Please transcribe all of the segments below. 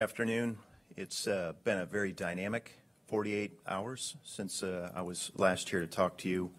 Afternoon. It's uh, been a very dynamic 48 hours since uh, I was last here to talk to you.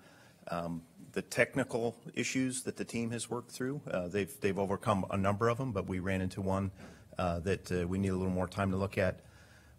Um, the technical issues that the team has worked through, uh, they've, overcome a number of them, but we ran into one that we need a little more time to look at.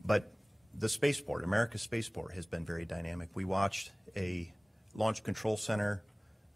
But the spaceport, America's spaceport, has been very dynamic. We watched a launch control center,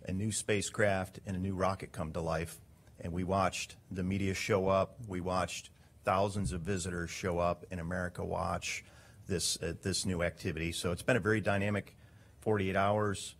a new spacecraft, and a new rocket come to life. And we watched the media show up. We watched thousands of visitors show up in America watch this uh, this new activity. So it's been a very dynamic 48 hours.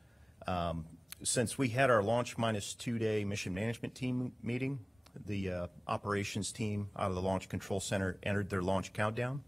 Um, since we had our launch minus two day mission management team meeting, the uh, operations team out of the Launch Control Center entered their launch countdown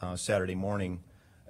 uh, Saturday morning.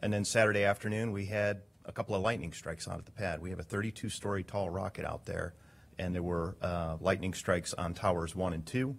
And then Saturday afternoon, we had a couple of lightning strikes out at the pad. We have a 32 story tall rocket out there, and there were uh, lightning strikes on towers one and two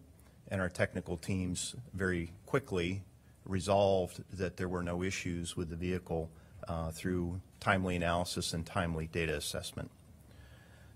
and our technical teams very quickly resolved that there were no issues with the vehicle uh, through timely analysis and timely data assessment.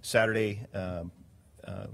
Saturday, uh, uh,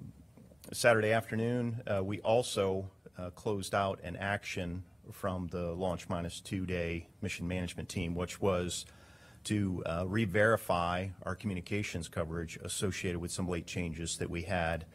Saturday afternoon, uh, we also uh, closed out an action from the launch minus two day mission management team, which was to uh, re-verify our communications coverage associated with some late changes that we had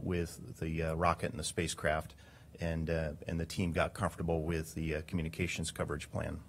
with the uh, rocket and the spacecraft, and uh, and the team got comfortable with the uh, communications coverage plan.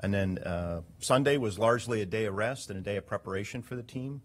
And then uh, Sunday was largely a day of rest and a day of preparation for the team.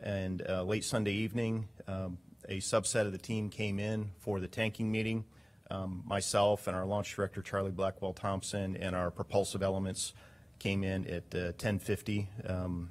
And late Sunday evening, um, a subset of the team came in for the tanking meeting. Um, myself and our launch director Charlie Blackwell Thompson and our propulsive elements came in at 10:50 um,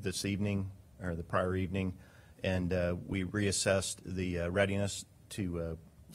this evening or the prior evening and uh, we reassessed the uh, readiness to uh,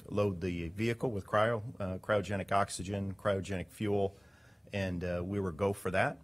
load the vehicle with cryo, uh, cryogenic oxygen, cryogenic fuel, and uh, we were go for that.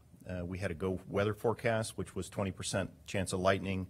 We had a go weather forecast, which was 20% chance of lightning,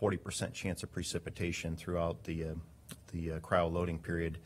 40% chance of precipitation throughout the the cryo loading period.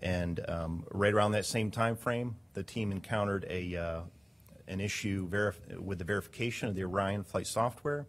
And um, right around that same time frame, the team encountered a an issue with the verification of the Orion flight software.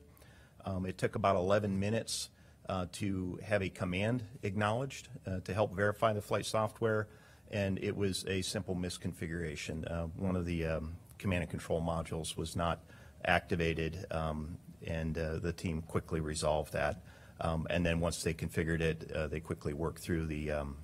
Um, it took about 11 minutes uh, to have a command acknowledged uh, to help verify the flight software, and it was a simple misconfiguration. Uh, one of the um, command and control modules was not activated, um, and uh, the team quickly resolved that. Um, and then once they configured it, uh, they quickly worked through the um,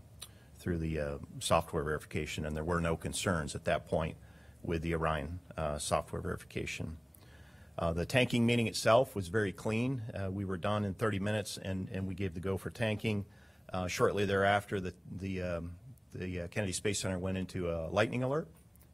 through the uh, software verification, and there were no concerns at that point with the Orion software verification. Uh, the tanking meeting itself was very clean. Uh, we were done in 30 minutes, and, and we gave the go for tanking. Uh, shortly thereafter, the, the, um, the uh, Kennedy Space Center went into a lightning alert,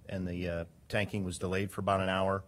and the tanking was delayed for about an hour.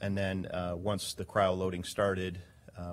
And then once the cryo loading started,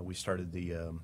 we started the, um,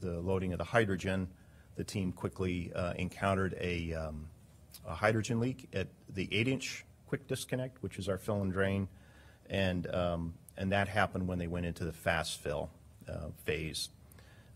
the loading of the hydrogen. The team quickly encountered a, um, a hydrogen leak at the 8-inch quick disconnect, which is our fill and drain. And um, and that happened when they went into the fast fill uh, phase.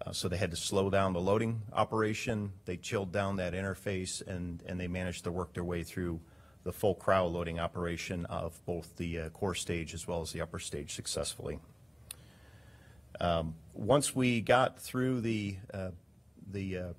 Uh, so they had to slow down the loading operation. They chilled down that interface, and, and they managed to work their way through the full cryo loading operation of both the uh, core stage as well as the upper stage successfully. Um, once we got through the uh, the uh,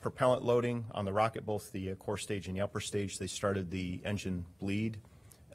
propellant loading on the rocket, both the uh, core stage and the upper stage, they started the engine bleed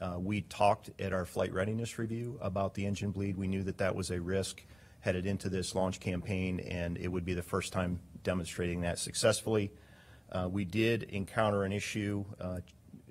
uh, we talked at our flight readiness review about the engine bleed. We knew that that was a risk headed into this launch campaign, and it would be the first time demonstrating that successfully. Uh, we did encounter an issue uh,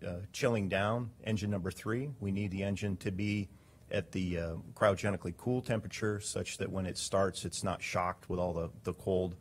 uh chilling down engine number three. We need the engine to be at the uh, cryogenically cool temperature such that when it starts, it's not shocked with all the, the cold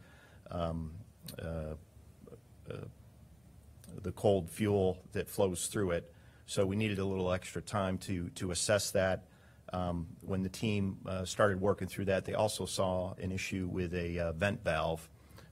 um, uh, the cold fuel that flows through it. So we needed a little extra time to, to assess that. Um, when the team uh, started working through that, they also saw an issue with a uh, vent valve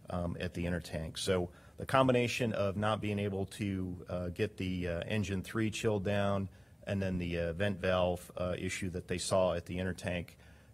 um, at the intertank. So the combination of not being able to uh, get the uh, engine three chilled down and then the uh, vent valve uh, issue that they saw at the intertank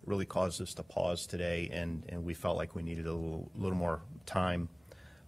really caused us to pause today, and, and we felt like we needed a little, little more time.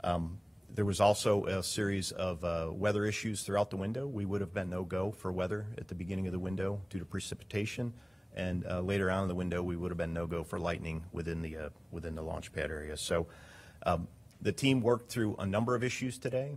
Um, there was also a series of uh, weather issues throughout the window. We would have been no-go for weather at the beginning of the window due to precipitation, and uh, later on in the window we would have been no-go for lightning within the uh, within the launch pad area. So um, the team worked through a number of issues today,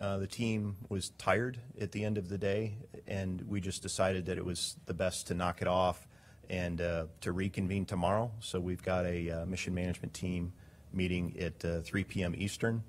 uh, the team was tired at the end of the day, and we just decided that it was the best to knock it off and uh, to reconvene tomorrow. So we've got a uh, mission management team meeting at uh, 3 p.m. Eastern.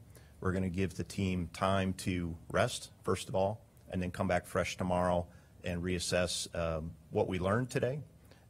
We're going to give the team time to rest, first of all, and then come back fresh tomorrow and reassess um, what we learned today,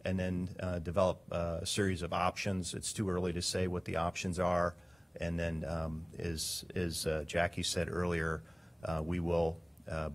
and then uh, develop uh, a series of options. It's too early to say what the options are. And then, um, as, as uh, Jackie said earlier, uh, we will uh,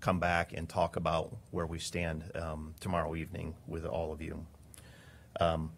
come back and talk about where we stand um, tomorrow evening with all of you. Um,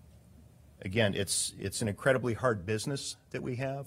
Again, it's, it's an incredibly hard business that we have.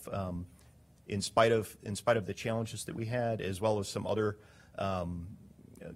In spite of, in spite of the challenges that we had, as well as some other um,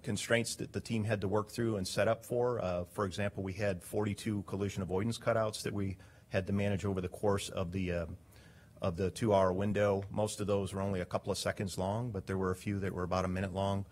constraints that the team had to work through and set up for. Uh, For example, we had 42 collision avoidance cutouts that we had to manage over the course of the, um, of the two-hour window. Most of those were only a couple of seconds long, but there were a few that were about a minute long.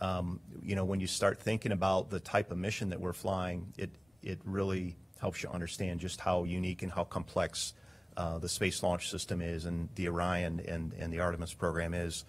Um, You know, when you start thinking about the type of mission that we're flying, it, it really helps you understand just how unique and how complex uh, the Space Launch System is and the Orion and, and the Artemis program is.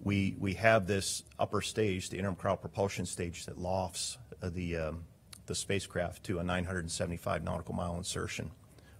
We, we have this upper stage, the interim cryo propulsion stage that lofts uh, the, um, the spacecraft to a 975 nautical mile insertion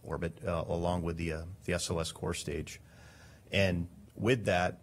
orbit uh, along with the, uh, the SLS core stage. And with that,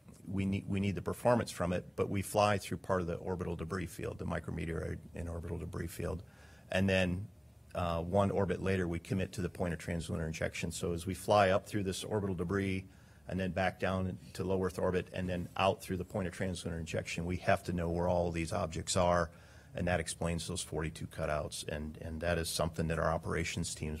we need, we need the performance from it, but we fly through part of the orbital debris field, the micrometeoroid and orbital debris field. And then uh, one orbit later, we commit to the point of translunar injection. So as we fly up through this orbital debris and then back down to low Earth orbit and then out through the point of translunar injection, we have to know where all these objects are, and that explains those 42 cutouts. And, and that is something that our operations teams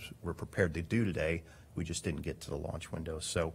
were prepared to do today. We just didn't get to the launch window. So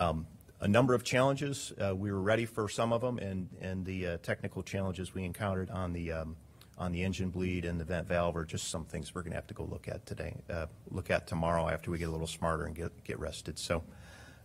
um, a number of challenges. Uh, we were ready for some of them, and, and the uh, technical challenges we encountered on the, um, on the engine bleed and the vent valve are just some things we're going to have to go look at today, uh, look at tomorrow after we get a little smarter and get, get rested. So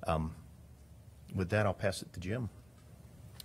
um, with that, I'll pass it to Jim.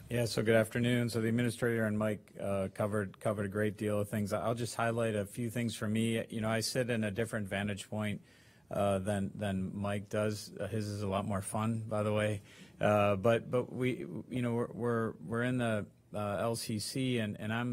Yeah, so good afternoon. So the administrator and Mike uh, covered covered a great deal of things. I'll just highlight a few things for me. You know, I sit in a different vantage point uh, than than Mike does. Uh, his is a lot more fun, by the way. Uh, but but we, you know, we're we're, we're in the uh, LCC, and, and I'm